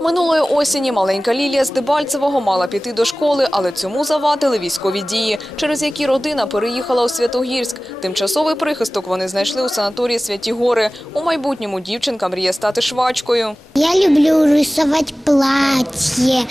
Минулої осені маленька Лілія з Дебальцевого мала піти до школи, але цьому завадили військові дії, через які родина переїхала у Святогірськ. Тимчасовий прихисток вони знайшли у санаторії Святі Гори. У майбутньому дівчинка мріє стати швачкою. Я люблю рисовать платье,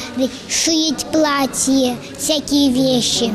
шить платье, всякие вещи.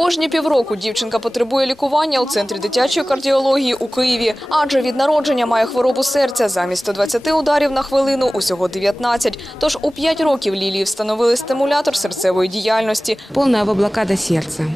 Кожні півроку дівчинка потребує лікування у центрі дитячої кардіології у Києві, адже від народження має хворобу серця. Замість 120 ударів на хвилину усього 19. Тож у 5 років Лілії встановили стимулятор серцевої діяльності. полная блокада сердца.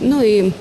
Ну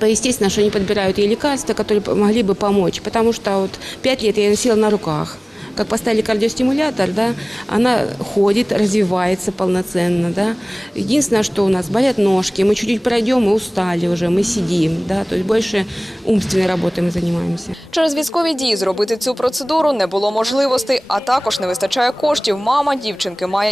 по- естественно, что они подбирают ей лекарства, которые могли бы помочь, потому что вот пять лет я носила на руках Как поставили кардиостимулятор, да, она ходит, развивается полноценно, да. Единственное, что у нас болят ножки, мы чуть-чуть пройдем, мы устали уже, мы сидим, да, то есть больше умственной работой мы занимаемся. Через військові дії зробити цю процедуру не було можливостей, а також не вистачає коштів. Мама дівчинки має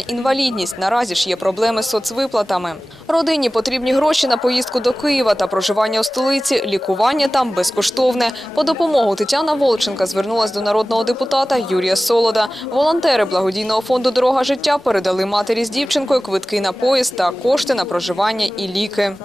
інвалідність. Наразі ж є проблеми з соцвиплатами. Родині потрібні гроші на поїздку до Києва та проживання у столиці. Лікування там безкоштовне. По допомогу Тетяна Волченка звернулася до народного депутата Юрія Солода. Волонтери благодійного фонду Дорога життя передали матері з дівчинкою квитки на поїзд та кошти на проживання і ліки.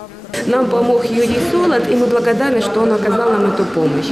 Нам помог Юрий Солод, и мы благодарны, что он оказал нам эту помощь.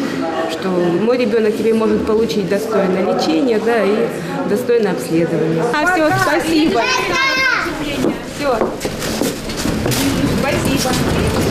Что мой ребенок теперь может получить достойное лечение да, и достойное обследование. А все, спасибо. Все. Спасибо.